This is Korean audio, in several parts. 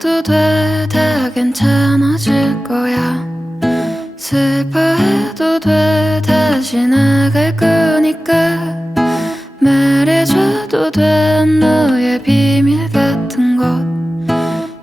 슬퍼해도 돼 다 괜찮아질 거야. 슬퍼해도 돼 다시 나갈 거니까. 말해줘도 돼 너의 비밀 같은 것.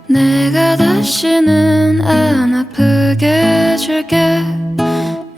내가 다시는 안 아프게 해줄게.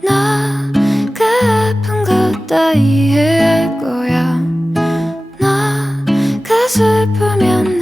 너그 아픈 것 다 이해할 거야. 너가 슬프면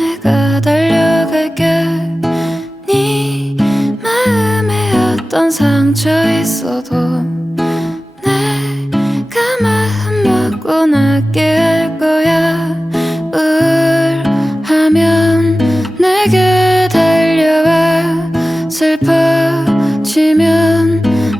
상처 있어도 내가 마음 먹고 낫게 할 거야. 우울하면 내게 달려와. 슬퍼지면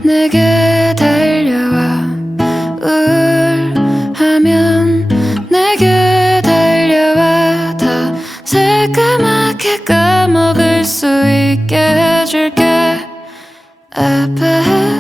내게 달려와. 우울하면 내게 달려와. 다 새까맣게 까먹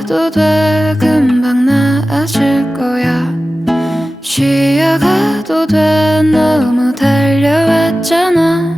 아파해도 돼. 금방 나아질 거야. 쉬어가도 돼. 너무 달려왔잖아.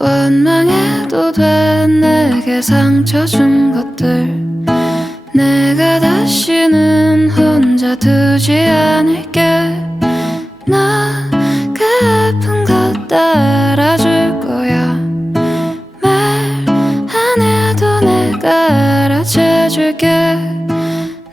원망해도 돼. 내게 상처 준 것들. 내가 다시는 혼자 두지 않을게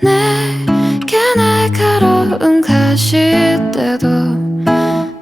내게 날카로운 가시 때도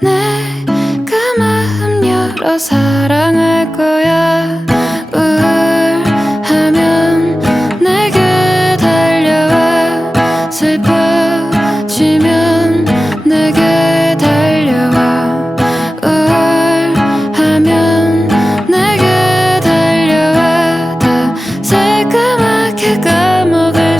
내가 마음 열어 거야